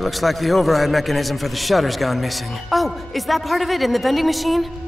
Looks like the override mechanism for the shutter's gone missing. Oh, is that part of it in the vending machine?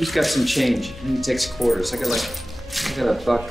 Who's got some change? And he takes quarters. I got like, I got a buck,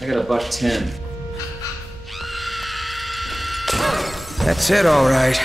I got a buck ten. That's it, all right.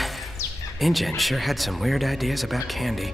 InGen sure had some weird ideas about candy.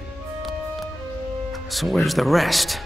So where's the rest?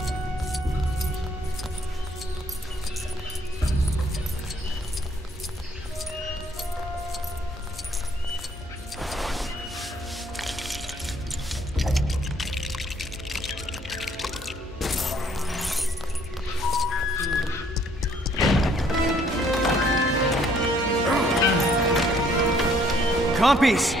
Compies!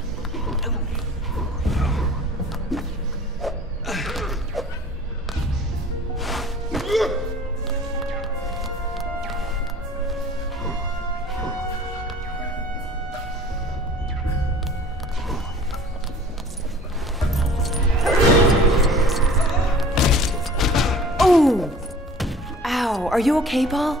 Are you okay, Paul?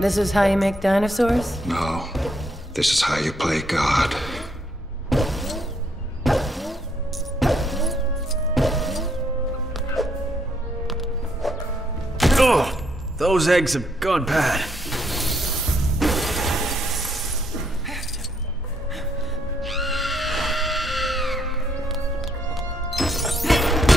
This is how you make dinosaurs? No. This is how you play God. Ugh! Those eggs have gone bad.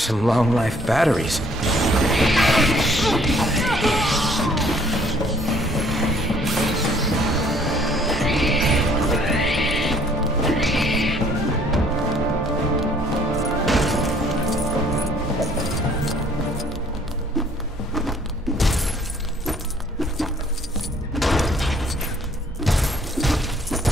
Some long life batteries.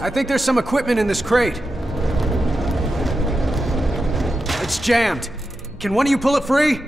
I think there's some equipment in this crate. It's jammed. Can one of you pull it free?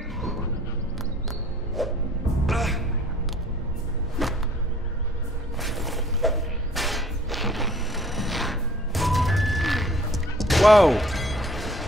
Whoa.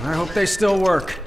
I hope they still work.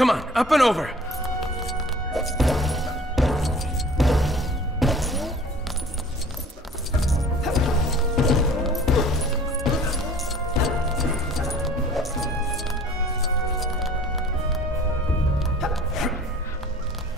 Come on, up and over.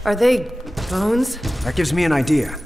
Are they bones? That gives me an idea.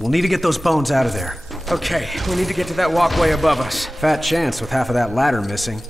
We'll need to get those bones out of there. Okay, we need to get to that walkway above us. Fat chance with half of that ladder missing.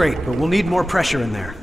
Great, but we'll need more pressure in there.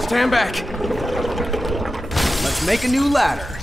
Stand back. Let's make a new ladder.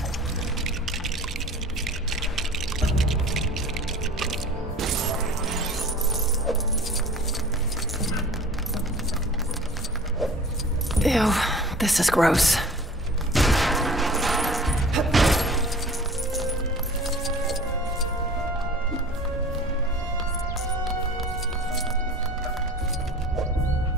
Ew, this is gross.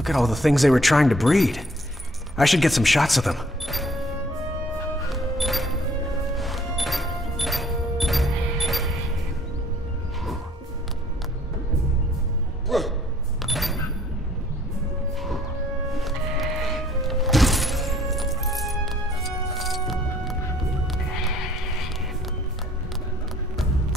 Look at all the things they were trying to breed. I should get some shots of them.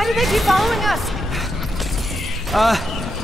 Why do they keep following us? Uh,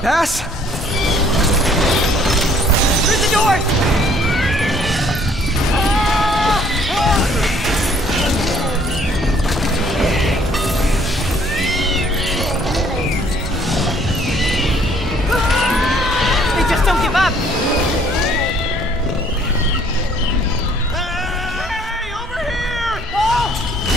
pass! Through the doors!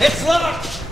It's locked!